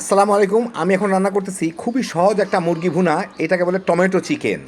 আসসালামু আলাইকুম, আমি এখন রান্না করতেছি খুবই সহজ একটা মুরগি ভুনা, এটাকে বলে টমেটো চিকেন।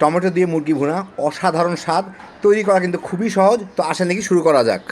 টমেটো দিয়ে মুরগি ভুনা, অসাধারণ স্বাদ, তৈরি করা কিন্তু খুবই সহজ, তো আসেন নাকি শুরু করা যাক।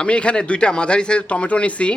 আমি এখানে দুইটা মাঝারি সাইজের টমেটো নিছি,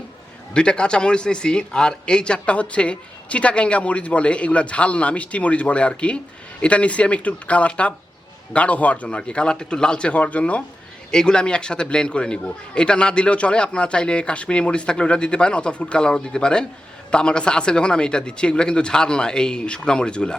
দুইটা কাঁচা মরিচ নিছি, আর এই চারটা হচ্ছে চিটাগ্যাঙ্গা মরিচ বলে, এগুলো ঝাল না মিষ্টি মরিচ বলে আর কি। এটা নিচ্ছি আমি একটু কালারটা গাঢ় হওয়ার জন্য আর কি, কালারটা একটু লালচে হওয়ার জন্য। এগুলো আমি একসাথে ব্লেন্ড করে নিব। এটা না দিলেও চলে, আপনারা চাইলে কাশ্মীরি মরিচ থাকলে ওটা দিতে পারেন, অথবা ফুড কালারও দিতে পারেন। তো আমার কাছে আছে যখন, আমি এটা দিচ্ছি। এগুলো কিন্তু ঝাড় না, এই শুকনা মরিচগুলা।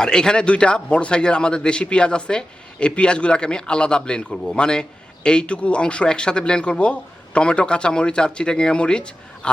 আর এখানে দুইটা বড় সাইজের আমাদের দেশি পেঁয়াজ আছে। এই পেঁয়াজগুলোকে আমি আলাদা ব্লেন্ড করব। মানে এইটুকু অংশ একসাথে ব্লেন্ড করব। টমেটো কাঁচা মরিচ আর চিটাগিঙা মরিচ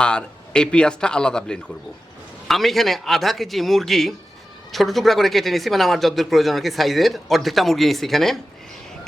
আর এই পেঁয়াজটা আলাদা ব্লেন্ড করব। আমি এখানে আধা কেজি মুরগি ছোটো টুকরা করে কেটে নিছি মানে আমার যদ্দূর প্রয়োজন আর কি সাইজের। অর্ধেকটা মুরগি নিছি এখানে।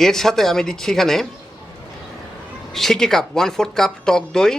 এর সাথে আমি দিচ্ছি এখানে সিকি কাপ ওয়ান ফোর্থ কাপ টক দই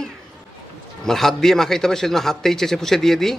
আমার হাত দিয়ে মাখাইতে হবে, সেজন্য হাততেই চেঁচে পুষে দিয়ে দিই।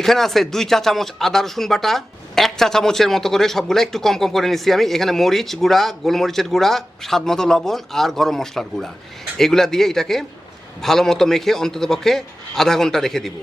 এখানে আছে দুই চা চামচ আদা, রসুন বাটা, এক চা চামচের মতো করে সবগুলো একটু কম কম করে নিচ্ছি আমি। এখানে মরিচ গুঁড়া, গোলমরিচের গুঁড়া, স্বাদ মতো লবণ আর গরম মশলার গুঁড়া। এগুলা দিয়ে এটাকে ভালো মতো মেখে অন্ততপক্ষে আধা ঘণ্টা রেখে দিব।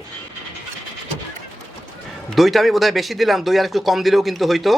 দইটা আমি বোধহয় বেশি দিলাম, দই আর একটু কম দিলেও কিন্তু হয়তো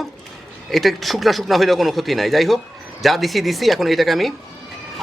এটা শুকনা শুকনা হইলেও কোনো ক্ষতি নাই। যাই হোক, যা দিছি দিছি, এখন এটাকে আমি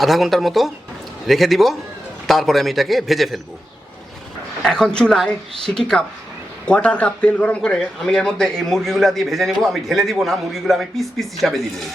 আধা ঘণ্টার মতো রেখে দিব। তারপরে আমি এটাকে ভেজে ফেলব। এখন চুলায় সিকি কাপ কোয়াটার কাপ তেল গরম করে আমি এর মধ্যে এই মুরগিগুলো দিয়ে ভেজে নিব। আমি ঢেলে দিব না, মুরগিগুলো আমি পিস পিস হিসাবে দিয়ে দিব।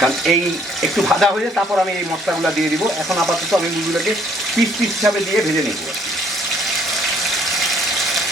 কারণ এই একটু ভাজা হয়ে তারপর আমি এই মশলাগুলো দিয়ে দিব। এখন আপাতত আমি মুরগিগুলোকে পিস পিস হিসাবে দিয়ে ভেজে নিব।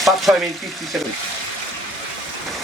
পাঁচ ছয় মিনিট পিস পিস হিসাবে।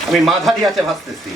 আমি মাঝারি আছে ভাজতেছি।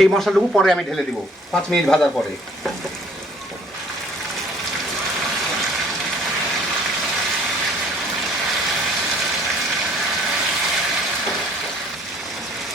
এই মশলাটুকু পরে আমি ঢেলে দিব, পাঁচ মিনিট ভাজার পরে।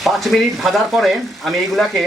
পাঁচ মিনিট ভাজার পরে আমি এইগুলাকে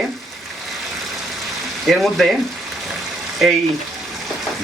এর মধ্যে এই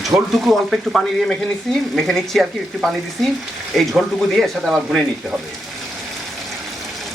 ঝোলটুকু অল্প একটু পানি দিয়ে মেখে নিচ্ছি মেখে নিচ্ছি আর কি, একটু পানি দিছি। এই ঝোলটুকু দিয়ে এর সাথে আবার ভুনে নিতে হবে,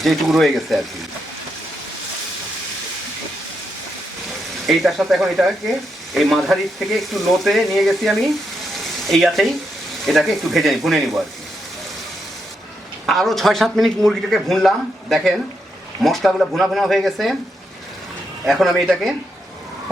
যেটুকু রয়ে গেছে আর কি। এইটার সাথে এখন এটাকে এই মাঝারি থেকে একটু লোতে নিয়ে গেছি আমি এই আছেই এটাকে একটু ভেজে ভুনে নিব আর কি। আরও ছয় সাত মিনিট মুরগিটাকে ভুনলাম, দেখেন মশলাগুলো ভুনা ভুনা হয়ে গেছে। এখন আমি এটাকে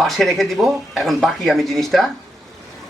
পাশে রেখে দিব, এখন বাকি আমি জিনিসটা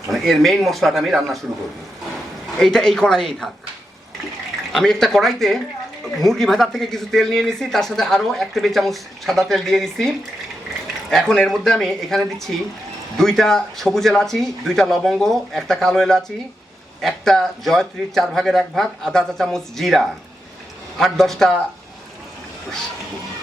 মানে এর মেইন মশলাটা আমি রান্না শুরু করব। এইটা এই কড়াইয়েই থাক। আমি একটা কড়াইতে মুরগি ভাতার থেকে কিছু তেল নিয়ে নিছি, তার সাথে আরও এক টেবিল চামচ সাদা তেল দিয়ে দিচ্ছি এখন এর মধ্যে আমি এখানে দিচ্ছি দুইটা সবুজ এলাচি, দুইটা লবঙ্গ, একটা কালো এলাচি, একটা জয়ত্রীর চার ভাগের এক ভাগ, আধা চা চামচ জিরা, আট দশটা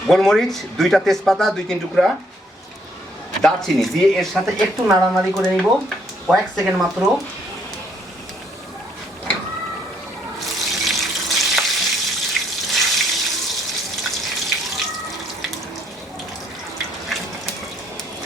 গোলমরিচ, দুইটা তেজপাতা, দুই তিন টুকরা দারচিনি। দিয়ে এর সাথে একটু নাড়ানাড়ি করে নিব। কয়েক সেকেন্ড মাত্র।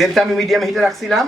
তেলটা আমি মিডিয়াম হিটে রাখছিলাম।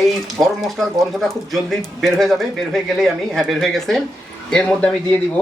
এই গরম মশলার গন্ধটা খুব জলদি বের হয়ে যাবে। বের হয়ে গেলেই আমি হ্যাঁ বের হয়ে গেছে। এর মধ্যে আমি দিয়ে দিব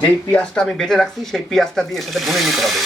যেই পেঁয়াজটা আমি বেটে রাখছি, সেই পেঁয়াজটা দিয়ে সাথে ভুনে নিতে হবে।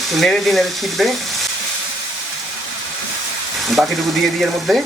একটু নেড়ে দিয়ে নেড়ে ছিটবে। বাকিটুকু দিয়ে দিই এর মধ্যে।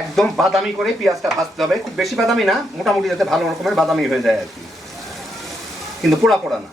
একদম বাদামি করে পেঁয়াজটা ভাজতে হবে। খুব বেশি বাদামি না, মোটামুটি যাতে ভালো রকমের বাদামি হয়ে যায় আর কি। কিন্তু পোড়া পোড়া না।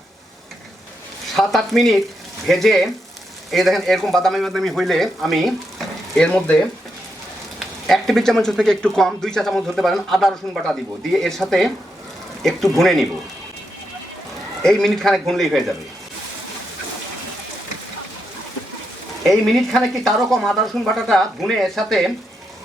সাত আট মিনিট ভেজে, এই দেখেন এরকম বাদামি বাদামি হইলে আমি এর মধ্যে এক টেবিল চামচ থেকে একটু কম, দুই চা চামচ ধরতে পারেন, আদা রসুন বাটা দিব, দিয়ে এর সাথে একটু ভুনে নিব। এই মিনিট খানেক ভুনলেই হয়ে যাবে। এই মিনিট খানেক কি তারও কম আদা রসুন বাটাটা ভুনে এর সাথে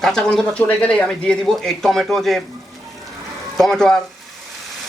কাঁচা গন্ধটা চলে গেলেই আমি দিয়ে দিব এই টমেটো যে, টমেটো আর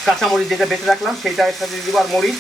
কাঁচামরিচ যেটা বেঁচে রাখলাম, সেটা এর সাথে দিব, আর মরিচ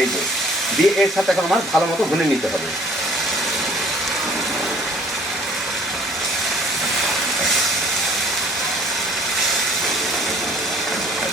এই যে, দিয়ে এর সাথে এখন আমার ভালো মতো ভুনে নিতে হবে।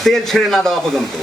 তেল ছেড়ে না দেওয়া পর্যন্ত।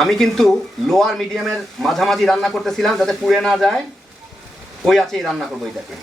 আমি কিন্তু লোয়ার মিডিয়ামের মাঝামাঝি রান্না করতেছিলাম যাতে পুড়ে না যায়। ওই আছেই রান্না করব এটাকে।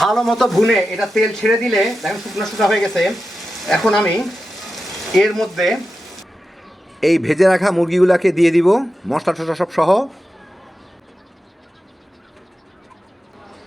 ভালো মতো ভুনে এটা তেল ছেড়ে দিলে, দেখেন শুকনো শুকনো হয়ে গেছে। এখন আমি এর মধ্যে এই ভেজে রাখা মুরগিগুলাকে দিয়ে দিব। মশলা টশলা সব সহ।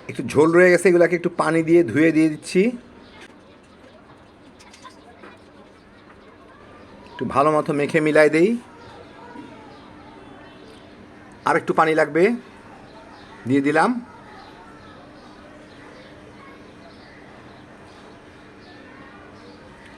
একটু ঝোল রয়ে গেছে, এগুলাকে একটু পানি দিয়ে ধুয়ে দিয়ে দিচ্ছি। একটু ভালো মতো মেখে মিলাই দেই। আর একটু পানি লাগবে, দিয়ে দিলাম।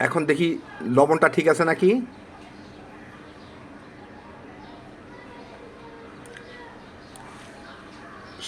এখন দেখি লবণটা ঠিক আছে নাকি?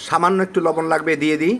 সামান্য একটু লবণ লাগবে, দিয়ে দিই।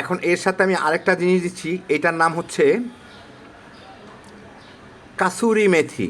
এখন এর সাথে আমি আরেকটা জিনিস দিচ্ছি, এটার নাম হচ্ছে কাসুরি মেথি।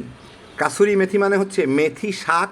কাসুরি মেথি মানে হচ্ছে মেথি শাক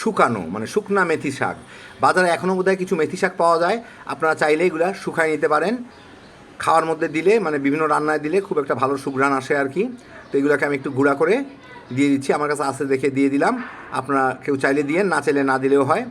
শুকানো মানে শুকনা মেথি শাক। বাজারে এখনও বোধহয় কিছু মেথি শাক পাওয়া যায়, আপনারা চাইলে এগুলো শুকায় নিতে পারেন। খাওয়ার মধ্যে দিলে মানে বিভিন্ন রান্নায় দিলে খুব একটা ভালো সুঘ্রাণ আসে আর কি। তো এগুলোকে আমি একটু গুঁড়া করে দিয়ে দিচ্ছি। আমার কাছে আছে দেখে দিয়ে দিলাম। আপনারা কেউ চাইলে দিয়ে না চাইলে না দিলেও হয়।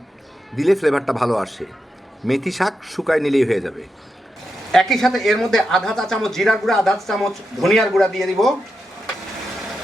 দিলে ফ্লেভারটা ভালো আসে। মেথি শাক শুকায় নিলেই হয়ে যাবে। একই সাথে এর মধ্যে আধা চা চামচ জিরার গুঁড়া, আধা চা চামচ ধনিয়ার গুঁড়া দিয়ে দিব।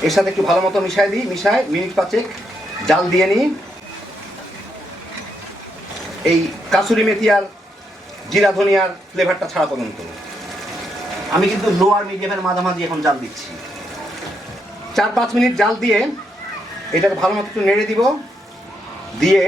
এর সাথে একটু ভালো মতো মিশাই দিই, মিশাই, মিনিট পাঁচেক জাল দিয়ে নিই। এই কাসুরি মেথি আর জিরা ধনিয়ার ফ্লেভারটা ছাড়া পর্যন্ত। আমি কিন্তু লো আর মিডিয়ামের মাঝামাঝি এখন জাল দিচ্ছি। চার পাঁচ মিনিট জাল দিয়ে এটাকে ভালো মতো একটু নেড়ে দিব। দিয়ে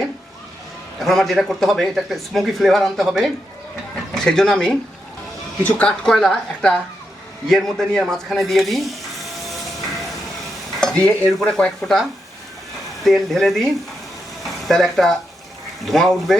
এখন আমার যেটা করতে হবে, এটা একটা স্মোকি ফ্লেভার আনতে হবে। সেই জন্য আমি কিছু কাঠ কয়লা একটা ইয়ের মধ্যে নিয়ে মাঝখানে দিয়ে দিই। দিয়ে এর উপরে কয়েক ফোঁটা তেল ঢেলে দিই। তার একটা ধোঁয়া উঠবে।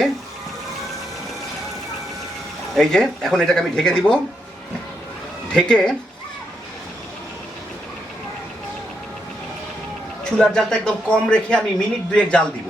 এই যে, এখন এটাকে আমি ঢেকে দিব। ঢেকে চুলার জালটা একদম কম রেখে আমি মিনিট দুয়েক জাল দিব।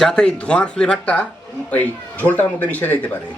যাতে এই ধোঁয়ার ফ্লেভারটা এই ঝোলটার মধ্যে মিশে যেতে পারে।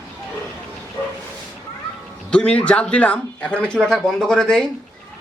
দুই মিনিট জাল দিলাম, এখন আমি চুলাটা বন্ধ করে দেই।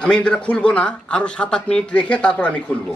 আমি কিন্তু এটা খুলবো না আরও সাত আট মিনিট রেখে তারপর আমি খুলবো।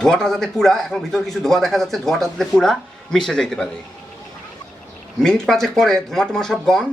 ধোঁয়াটা যাতে পুরা, এখন ভিতরে কিছু ধোঁয়া দেখা যাচ্ছে, ধোঁয়াটা যাতে পুরা মিশে যাইতে পারে। মিনিট পাঁচেক পরে ধোঁয়া টোমা সব গন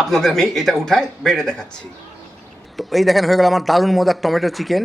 আপনাদের আমি এটা উঠায় বেড়ে দেখাচ্ছি। তো এই দেখেন, হয়ে গেল আমার দারুণ মজার টমেটো চিকেন।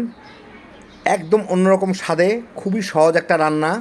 একদম অন্যরকম স্বাদে, খুবই সহজ একটা রান্না।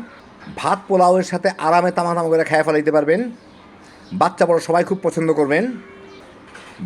ভাত পোলাওয়ের সাথে আরামে তামাতাম করে খেয়ে ফেলাইতে পারবেন। বাচ্চা বড় সবাই খুব পছন্দ করবেন।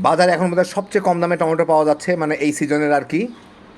বাজারে এখন বোধহয় সবচেয়ে কম দামে টমেটো পাওয়া যাচ্ছে মানে এই সিজনের আর কি।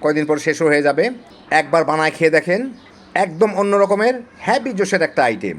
কয়দিন পর শেষও হয়ে যাবে। একবার বানায় খেয়ে দেখেন। একদম অন্য রকমের হ্যাপি জোশের একটা আইটেম